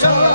show.